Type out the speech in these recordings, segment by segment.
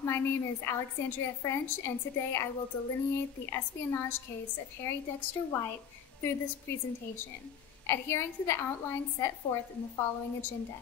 my name is Alexandria French, and today I will delineate the espionage case of Harry Dexter White through this presentation, adhering to the outline set forth in the following agenda.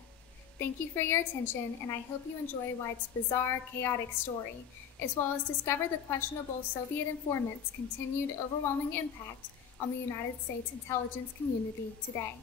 Thank you for your attention, and I hope you enjoy White's bizarre, chaotic story, as well as discover the questionable Soviet informant's continued overwhelming impact on the United States intelligence community today.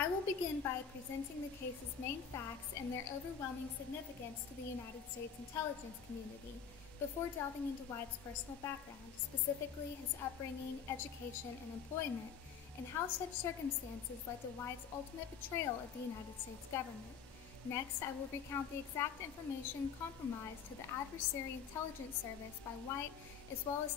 I will begin by presenting the case's main facts and their overwhelming significance to the United States intelligence community before delving into White's personal background, specifically his upbringing, education, and employment, and how such circumstances led to White's ultimate betrayal of the United States government. Next, I will recount the exact information compromised to the adversary intelligence service by White, as well as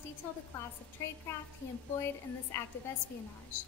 detail the class of tradecraft he employed in this act of espionage.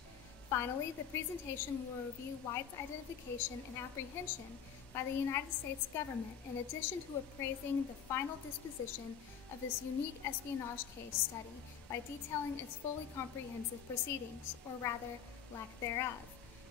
Finally, the presentation will review White's identification and apprehension by the United States government, in addition to appraising the final disposition of this unique espionage case study by detailing its fully comprehensive proceedings, or rather, lack thereof.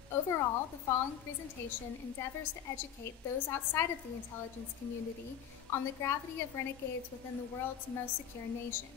Overall, the following presentation endeavors to educate those outside of the intelligence community on the gravity of renegades within the world's most secure nation.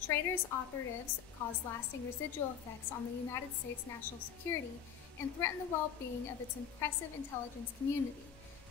Traitors operatives cause lasting residual effects on the United States national security and threaten the well being of its impressive intelligence community.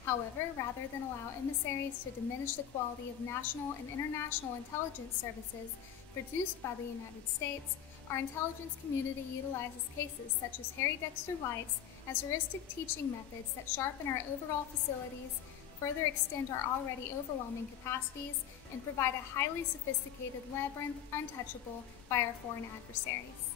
However, rather than allow emissaries to diminish the quality of national and international intelligence services produced by the United States, our intelligence community utilizes cases such as Harry Dexter White's as heuristic teaching methods that sharpen our overall facilities, further extend our already overwhelming capacities, and provide a highly sophisticated labyrinth untouchable by our foreign adversaries.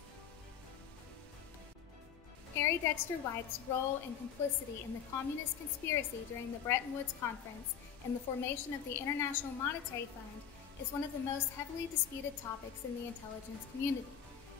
Harry Dexter White's role and complicity in the communist conspiracy during the Bretton Woods Conference and the formation of the International Monetary Fund is one of the most heavily disputed topics in the intelligence community.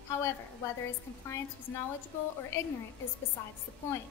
However, whether his compliance was knowledgeable or ignorant is besides the point.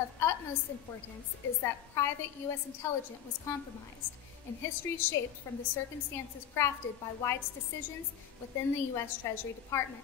Of utmost importance is that private U.S. intelligence was compromised, and history shaped from the circumstances crafted by White's decisions within the U.S. Treasury Department.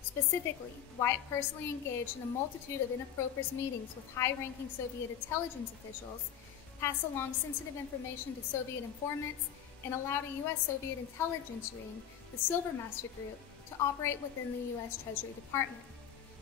Specifically, White personally engaged in a multitude of inappropriate meetings with high ranking Soviet intelligence officials, passed along sensitive information to Soviet informants, and allowed a U.S. Soviet intelligence ring, the Silvermaster Group, to operate within the U.S. Treasury Department.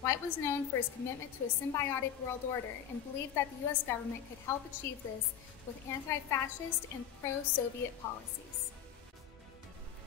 White was known for his commitment to a symbiotic world order and believed that the U.S. government could help achieve this with anti fascist and pro Soviet policies.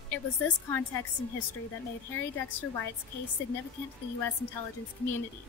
It was this context in history that made Harry Dexter White's case significant to the U.S. intelligence community.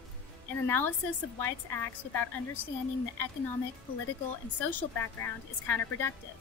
An analysis of White's acts without understanding the economic, political, and social background is counterproductive.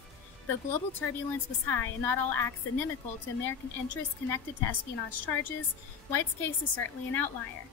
Though global turbulence was high and not all acts inimical to American interests connected to espionage charges, White's case is certainly an outlier.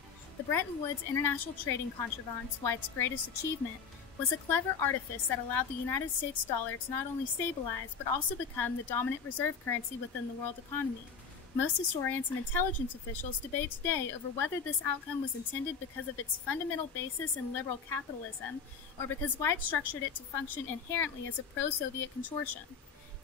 The Bretton Woods international trading contrivance, White's greatest achievement, was a clever artifice that allowed the United States dollar to not only stabilize but also become the dominant reserve currency within the world economy. Most historians and intelligence officials debate today over whether this outcome was intended because of its fundamental basis in liberal capitalism or because White structured it to function inherently as a pro Soviet consortium.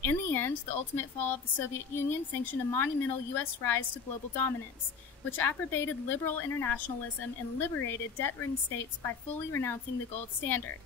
In the end, the ultimate fall of the Soviet Union sanctioned a monumental U.S. rise to global dominance, which approbated liberal internationalism and liberated debt ridden states by fully renouncing the gold standard.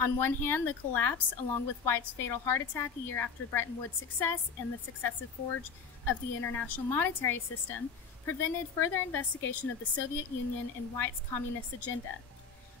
On one hand, the collapse, along with White's fatal heart attack a year after Bretton Woods' success and the successive forge of the international monetary system, prevented further investigation of the Soviet Union and White's communist agenda.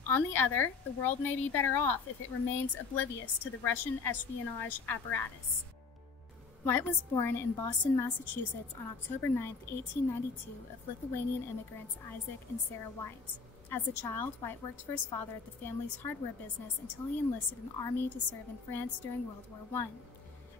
On the other, the world may be better off if it remains oblivious to the Russian espionage apparatus. White was born in Boston, Massachusetts on October 9, 1892, of Lithuanian immigrants Isaac and Sarah White. As a child, White worked for his father at the family's hardware business until he enlisted in the army to serve in France during World War I.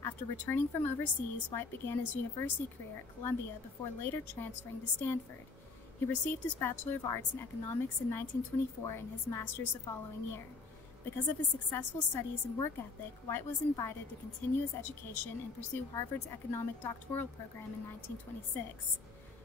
After returning from overseas, White began his university career at Columbia before later transferring to Stanford. He received his Bachelor of Arts in Economics in 1924 and his Master's the following year. Because of his successful studies and work ethic, White was invited to continue his education and pursue Harvard's economic doctoral program in 1926.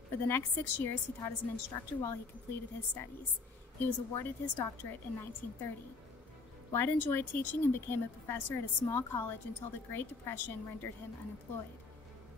For the next six years, he taught as an instructor while he completed his studies. He was awarded his doctorate in 1930. White enjoyed teaching and became a professor at a small college until the Great Depression rendered him unemployed.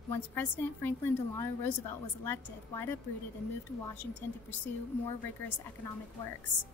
Once President Franklin Delano Roosevelt was elected, White uprooted and moved to Washington to pursue more rigorous economic works.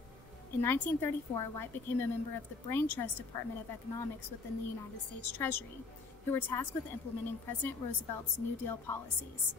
In 1934, White became a member of the Brain Trust Department of Economics within the United States Treasury, who were tasked with implementing President Roosevelt's New Deal policies.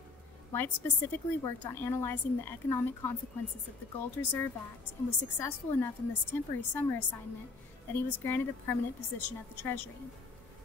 White specifically worked on analyzing the economic consequences of the Gold Reserve Act and was successful enough in this temporary summer assignment that he was granted a permanent position at the Treasury.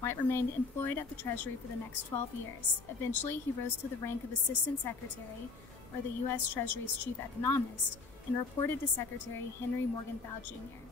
White remained employed at the Treasury for the next 12 years. Eventually, he rose to the rank of Assistant Secretary, or the U.S. Treasury's chief economist, and reported to Secretary Henry Morgenthau Jr.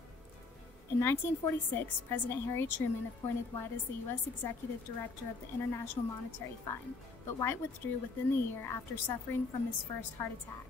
In 1946, President Harry Truman appointed White as the U.S. Executive Director of the International Monetary Fund, but White withdrew within the year after suffering from his first heart attack.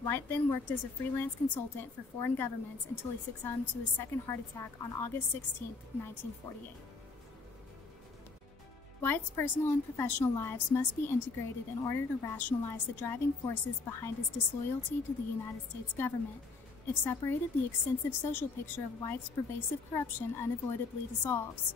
White then worked as a freelance consultant for foreign governments until he succumbed to his second heart attack on August 16, 1948. White's personal and professional lives must be integrated in order to rationalize the driving forces behind his disloyalty to the United States government. If separated, the extensive social picture of White's pervasive corruption unavoidably dissolves.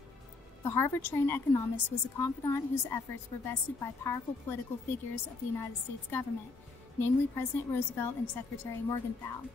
The Harvard trained economist was a confidant whose efforts were vested by powerful political figures of the United States government, namely President Roosevelt and Secretary Morgenthau.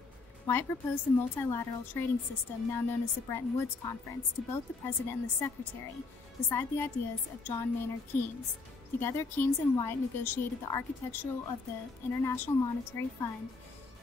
White proposed the multilateral trading system, now known as the Bretton Woods Conference, to both the President and the Secretary beside the ideas of John Maynard Keynes. Together, Keynes and White negotiated the architecture of the International Monetary Fund,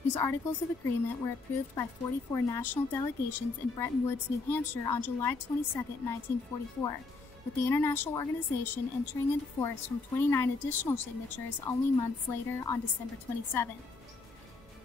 whose articles of agreement were approved by 44 national delegations in Bretton Woods, New Hampshire on July 22, 1944, with the international organization entering into force from 29 additional signatures only months later on December 27.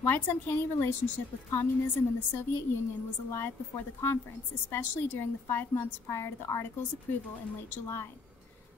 White's uncanny relationship with communism and the Soviet Union was alive before the conference, especially during the five months prior to the article's approval in late July.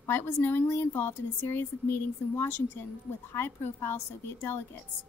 White was knowingly involved in a series of meetings in Washington with high profile Soviet delegates.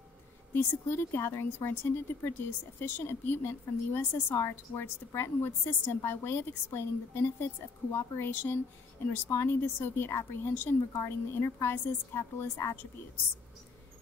These secluded gatherings were intended to produce efficient abutment from the USSR towards the Bretton Woods system by way of explaining the benefits of cooperation in responding to Soviet apprehension regarding the enterprise's capitalist attributes.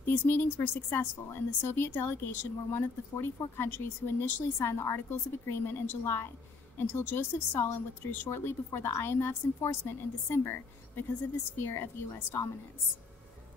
These meetings were successful, and the Soviet delegation were one of the 44 countries who initially signed the Articles of Agreement in July, until Joseph Stalin withdrew shortly before the IMF's enforcement in December because of his fear of U.S. dominance.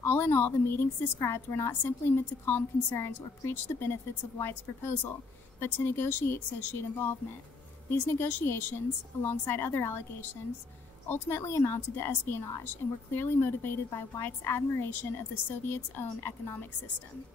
All in all, the meetings described were not simply meant to calm concerns or preach the benefits of White's proposal, but to negotiate Soviet involvement. These negotiations, alongside other allegations, ultimately amounted to espionage and were clearly motivated by White's admiration of the Soviets' own economic system.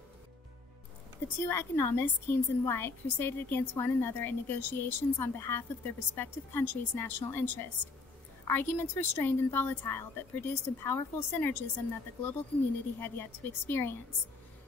The two economists, Keynes and White, crusaded against one another in negotiations on behalf of their respective countries' national interest. Arguments were strained and volatile, but produced a powerful synergism that the global community had yet to experience.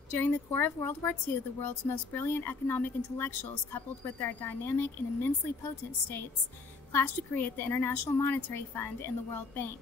During the core of World War II, the world's most brilliant economic intellectuals, coupled with their dynamic and immensely potent states, clashed to create the International Monetary Fund and the World Bank.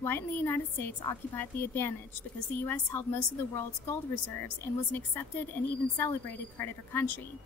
White and the United States occupied the advantage because the U.S. held most of the world's gold reserves and was an accepted and even celebrated creditor country.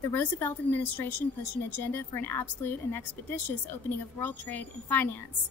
The Roosevelt administration pushed an agenda for an absolute and expeditious opening of world trade and finance.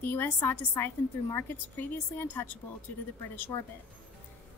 The U.S. sought to siphon through markets previously untouchable due to the British orbit.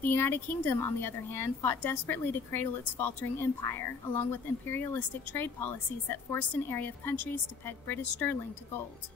The United Kingdom, on the other hand, fought desperately to cradle its faltering empire, along with imperialistic trade policies that forced an area of countries to peg British sterling to gold.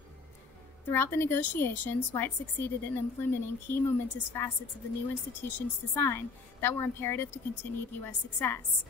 Throughout the negotiations, White succeeded in implementing key momentous facets of the new institution's design that were imperative to continued U.S. success.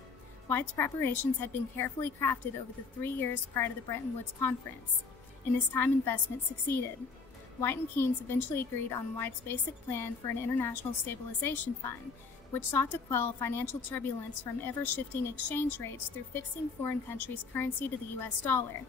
White's preparations had been carefully crafted over the three years prior to the Bretton Woods Conference, and his time investment succeeded. White and Keynes eventually agreed on White's basic plan for an international stabilization fund, which sought to quell financial turbulence from ever shifting exchange rates through fixing foreign countries' currency to the US dollar,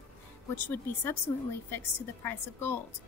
which would be subsequently fixed to the price of gold.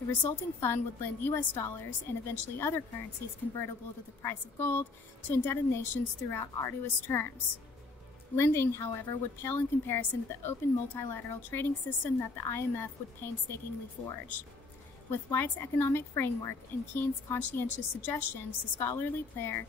The resulting fund would lend US dollars and eventually other currencies convertible to the price of gold to indebted nations throughout arduous terms. Lending, however, would pale in comparison to the open multilateral trading system that the IMF would painstakingly forge. With White's economic framework and Keynes' conscientious suggestions, the scholarly pair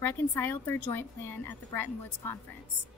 reconciled their joint plan at the Bretton Woods Conference.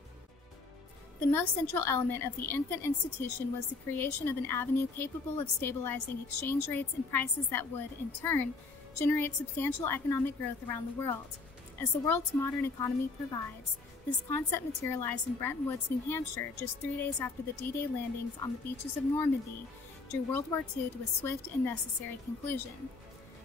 The most central element of the infant institution was the creation of an avenue capable of stabilizing exchange rates and prices that would, in turn, generate substantial economic growth around the world. As the world's modern economy provides, this concept materialized in Bretton Woods, New Hampshire, just three days after the D Day landings on the beaches of Normandy drew World War II to a swift and necessary conclusion.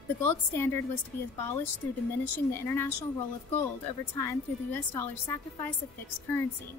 The gold standard was to be abolished through diminishing the international role of gold over time through the US dollar's sacrifice of fixed currency.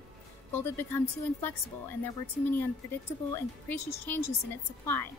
Gold had become too inflexible, and there were too many unpredictable and capricious changes in its supply,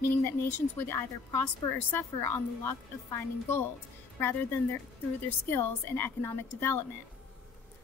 meaning that nations would either prosper or suffer on the luck of finding gold, rather than their, through their skills and economic development.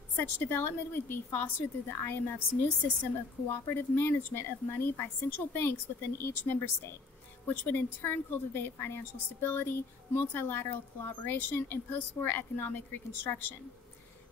Such development would be fostered through the IMF's new system of cooperative management of money by central banks within each member state, which would in turn cultivate financial stability, multilateral collaboration, and post war economic reconstruction.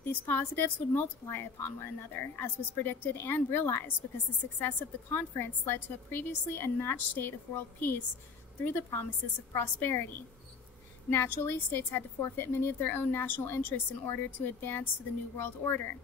These positives would multiply upon one another, as was predicted and realized because the success of the conference led to a previously unmatched state of world peace through the promises of prosperity. Naturally, states had to forfeit many of their own national interests in order to advance to the New World Order.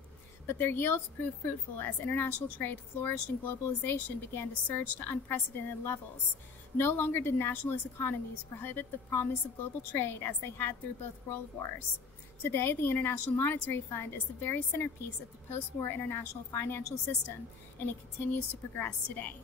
But their yields proved fruitful as international trade flourished and globalization began to surge to unprecedented levels. No longer did nationalist economies prohibit the promise of global trade as they had through both world wars. Today, the International Monetary Fund is the very centerpiece of the post war international financial system, and it continues to progress today.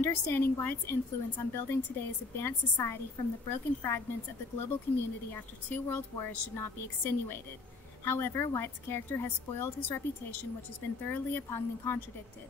Understanding White's influence on building today's advanced society from the broken fragments of the global community after two world wars should not be extenuated. However, White's character has spoiled his reputation, which has been thoroughly oppugned and contradicted.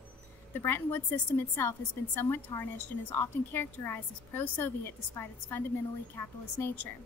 The Bretton Woods system itself has been somewhat tarnished and is often characterized as pro Soviet despite its fundamentally capitalist nature.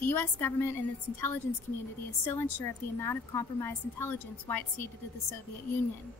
The U.S. government and its intelligence community is still unsure of the amount of compromised intelligence White ceded to the Soviet Union.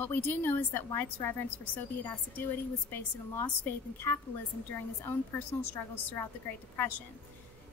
What we do know is that White's reverence for Soviet assiduity was based in a lost faith in capitalism during his own personal struggles throughout the Great Depression,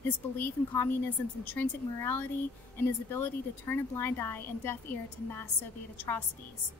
his belief in communism's intrinsic morality, and his ability to turn a blind eye and deaf ear to mass Soviet atrocities.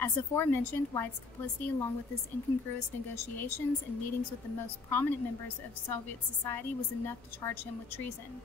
As aforementioned, White's complicity, along with his incongruous negotiations and meetings with the most prominent members of Soviet society, was enough to charge him with treason.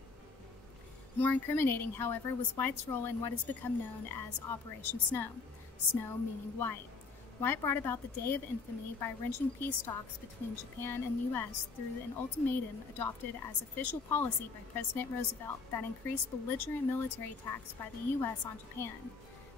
More incriminating, however, was White's role in what has become known as Operation Snow snow meaning white. White brought about the day of infamy by wrenching peace talks between Japan and the U.S. through an ultimatum adopted as official policy by President Roosevelt that increased belligerent military attacks by the U.S. on Japan.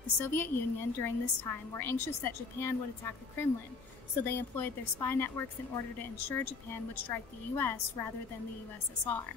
The Soviet Union during this time were anxious that Japan would attack the Kremlin, so they employed their spy networks in order to ensure Japan would strike the U.S. rather than the USSR.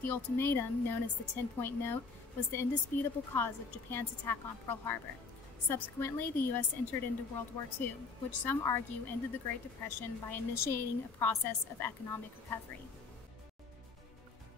The ultimatum, known as the 10 point note, was the indisputable cause of Japan's attack on Pearl Harbor. Subsequently, the U.S. entered into World War II, which some argue ended the Great Depression by initiating a process of economic recovery.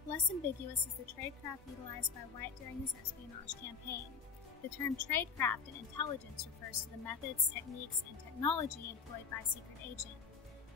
Less ambiguous is the tradecraft utilized by White during his espionage campaign. The term tradecraft and intelligence refers to the methods, techniques, and technology employed by a secret agent.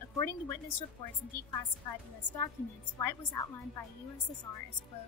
According to witness reports and declassified U.S. documents, White was outlined by USSR as, quote,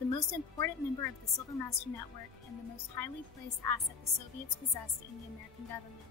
the most important member of the Silvermaster network and the most highly placed asset the Soviets possessed in the American government.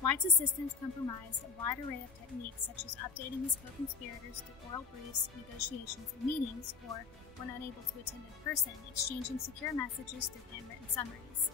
White's assistants compromised a wide array of techniques such as updating his co-conspirators through oral briefs, negotiations, and meetings, or, when unable to attend in person, exchanging secure messages through handwritten summaries.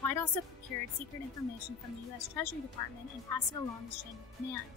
White also procured secret information from the U.S. Treasury Department and passed it along his chain of command.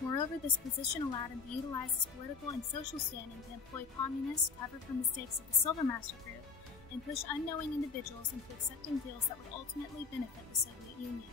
Moreover, this position allowed him to utilize his political and social standing to employ communists, cover for mistakes of the Silvermaster Group, and push unknowing individuals into accepting deals that would ultimately benefit the Soviet Union.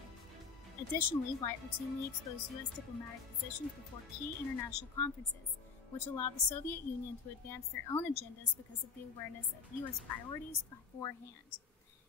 Additionally, White routinely exposed U.S. diplomatic positions before key international conferences, which allowed the Soviet Union to advance their own agendas because of the awareness of U.S. priorities beforehand.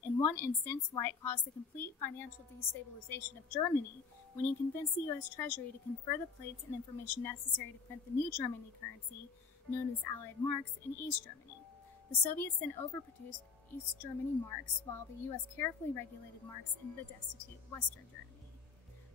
In one instance, White caused the complete financial destabilization of Germany when he convinced the U.S. Treasury to confer the plates and information necessary to print the new Germany currency, known as Allied marks, in East Germany. The Soviets then overproduced East Germany marks, while the U.S. carefully regulated marks in the destitute Western Germany.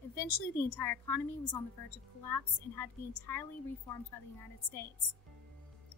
Eventually, the entire economy was on the verge of collapse and had to be entirely reformed by the United States.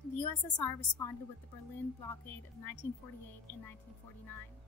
The USSR responded with the Berlin blockade of 1948 and 1949.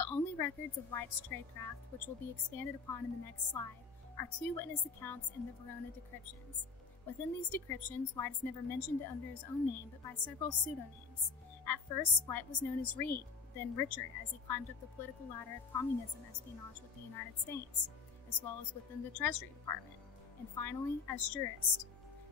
The only records of White's tradecraft, which will be expanded upon in the next slide, are two witness accounts in the Venona decryptions. Within these decryptions, White is never mentioned under his own name, but by several pseudonyms. At first, White was known as Reed, then Richard, as he climbed up the political ladder of communism espionage with the United States, as well as within the Treasury Department, and finally as jurist.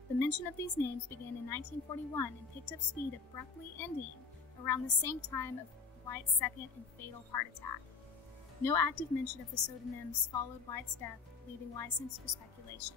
The mention of these names began in 1941 and picked up speed, abruptly ending around the same time of White's second and fatal heart attack. No active mention of the pseudonyms followed White's death, leaving license for speculation.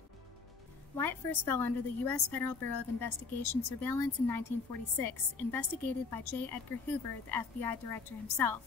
White first fell under the U.S. Federal Bureau of Investigation surveillance in 1946, investigated by J. Edgar Hoover, the FBI director himself.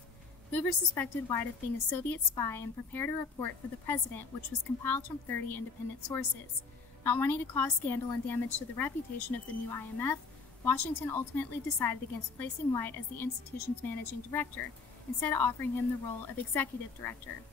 Hoover suspected White of being a Soviet spy and prepared a report for the president, which was compiled from 30 independent sources. Not wanting to cause scandal and damage to the reputation of the new IMF, Washington ultimately decided against placing White as the institution's managing director, instead offering him the role of executive director.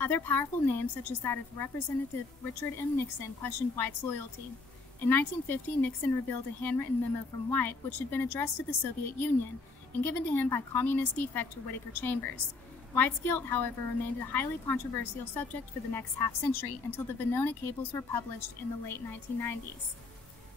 Other powerful names, such as that of Representative Richard M. Nixon, questioned White's loyalty. In 1950, Nixon revealed a handwritten memo from White, which had been addressed to the Soviet Union and given to him by communist defector Whittaker Chambers. White's guilt, however, remained a highly controversial subject for the next half century until the Venona cables were published in the late 1990s.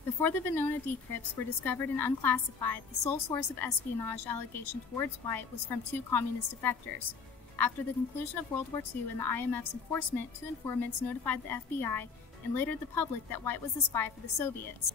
Before the Venona decrypts were discovered and unclassified, the sole source of espionage allegation towards White was from two communist defectors. After the conclusion of World War II and the IMF's enforcement, two informants notified the FBI and later the public that White was a spy for the Soviets.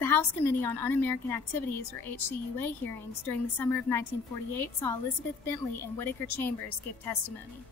The House Committee on Un American Activities, or HCUA, hearings during the summer of 1948 saw Elizabeth Bentley and Whittaker Chambers give testimony.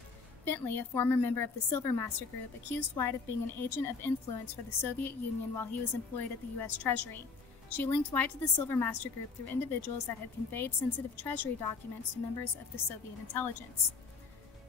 Bentley, a former member of the Silvermaster Group, accused White of being an agent of influence for the Soviet Union while he was employed at the U.S. Treasury. She linked White to the Silvermaster Group through individuals that had conveyed sensitive Treasury documents to members of the Soviet intelligence.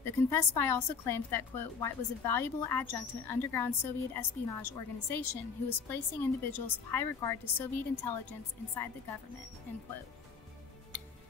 The confessed spy also claimed that, quote, White was a valuable adjunct to an underground Soviet espionage organization who was placing individuals of high regard to Soviet intelligence inside the government, end quote.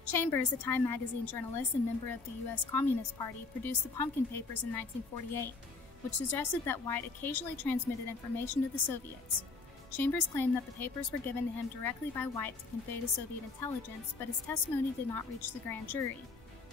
Chambers, a Time magazine journalist and member of the U.S. Communist Party, produced the Pumpkin Papers in 1948, which suggested that White occasionally transmitted information to the Soviets. Chambers claimed that the papers were given to him directly by White to convey to Soviet intelligence, but his testimony did not reach the grand jury.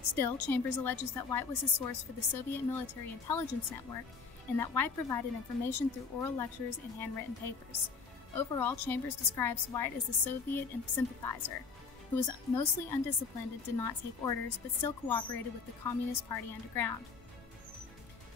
Still, Chambers alleges that White was a source for the Soviet military intelligence network and that White provided information through oral lectures and handwritten papers. Overall, Chambers describes White as a Soviet sympathizer who was mostly undisciplined and did not take orders but still cooperated with the Communist Party underground.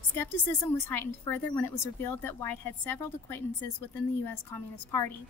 Skepticism was heightened further when it was revealed that White had several acquaintances within the U.S. Communist Party.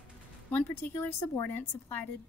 One particular subordinate supplied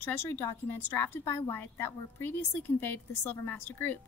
Treasury documents drafted by White that were previously conveyed to the Silvermaster Group.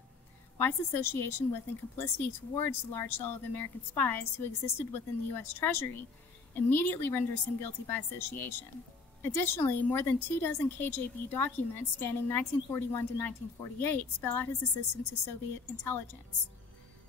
White's association with and complicity towards the large cell of American spies who existed within the U.S. Treasury immediately renders him guilty by association. Additionally, more than two dozen KGB documents spanning 1941 to 1948 spell out his assistance to Soviet intelligence.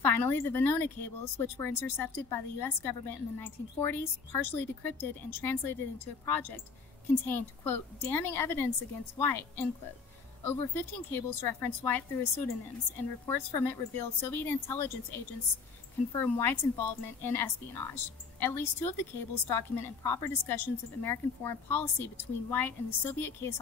Finally, the Venona cables, which were intercepted by the U.S. government in the 1940s, partially decrypted and translated into a project contained, quote, damning evidence against White, end quote. Over 15 cables reference White through his pseudonyms, and reports from it revealed Soviet intelligence agents confirm White's involvement in espionage. At least two of the cables document improper discussions of American foreign policy between White and the Soviet case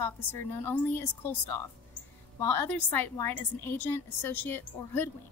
officer known only as Koltsov, while others cite White as an agent, associate, or hoodwink.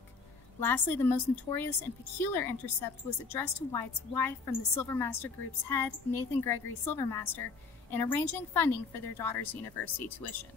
Lastly, the most notorious and peculiar intercept was addressed to White's wife from the Silvermaster Group's head, Nathan Gregory Silvermaster, in arranging funding for their daughter's university tuition.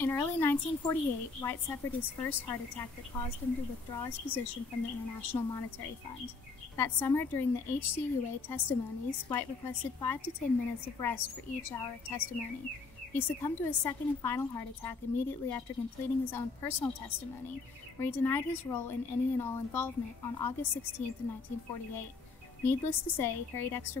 In early 1948, White suffered his first heart attack that caused him to withdraw his position from the International Monetary Fund. That summer, during the HCUA testimonies, White requested 5 to 10 minutes of rest for each hour of testimony. He succumbed to his second and final heart attack immediately after completing his own personal testimony, where he denied his role in any and all involvement on August 16, 1948. Needless to say, Harry Dexter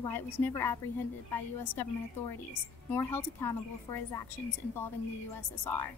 White was never apprehended by U.S. government authorities, nor held accountable for his actions involving the USSR.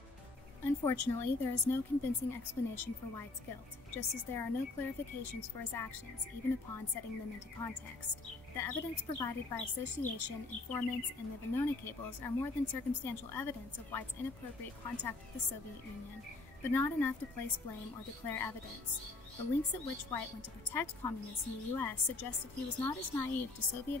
Unfortunately, there is no convincing explanation for White's guilt, just as there are no clarifications for his actions, even upon setting them into context. The evidence provided by association, informants, and the Venona cables are more than circumstantial evidence of White's inappropriate contact with the Soviet Union, but not enough to place blame or declare evidence. The links at which White went to protect communists in the U.S. suggested he was not as naive to Soviet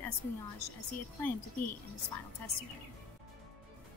espionage as he had claimed to be in his final testimony.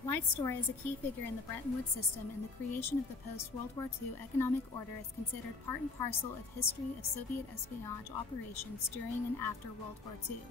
White's story as a key figure in the Bretton Woods system and the creation of the post World War II economic order is considered part and parcel of history of Soviet espionage operations during and after World War II.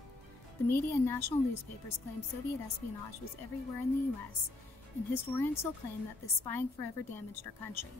The media and national newspapers claimed Soviet espionage was everywhere in the U.S., and historians still claim that this spying forever damaged our country.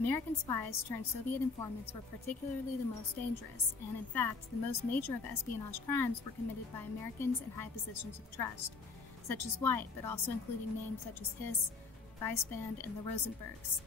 American spies turned Soviet informants were particularly the most dangerous, and in fact, the most major of espionage crimes were committed by Americans in high positions of trust, such as White, but also including names such as Hiss, Weisband, and the Rosenbergs.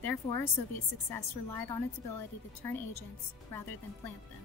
Therefore, Soviet success relied on its ability to turn agents rather than plant them.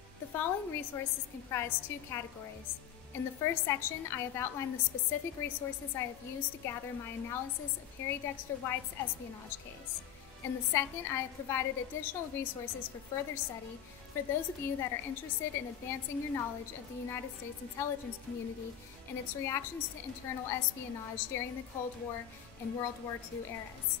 The following resources comprise two categories In the first section, I have outlined the specific resources I have used to gather my analysis of Harry Dexter White's espionage case. In the second, I have provided additional resources for further study for those of you that are interested in advancing your knowledge of the United States intelligence community and its reactions to internal espionage during the Cold War and World War II eras.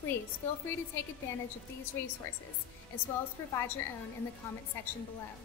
Please feel free to take advantage of these resources, as well as provide your own in the comment section below.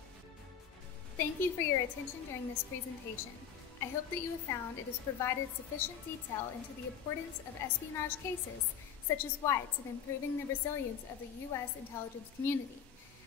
Thank you for your attention during this presentation. I hope that you have found it has provided sufficient detail into the importance of espionage cases, such as White's, in improving the resilience of the U.S. intelligence community.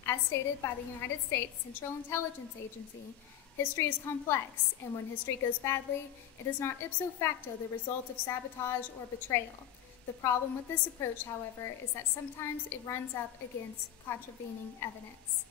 As stated by the United States Central Intelligence Agency, history is complex, and when history goes badly, it is not ipso facto the result of sabotage or betrayal. The problem with this approach, however, is that sometimes it runs up against contravening evidence.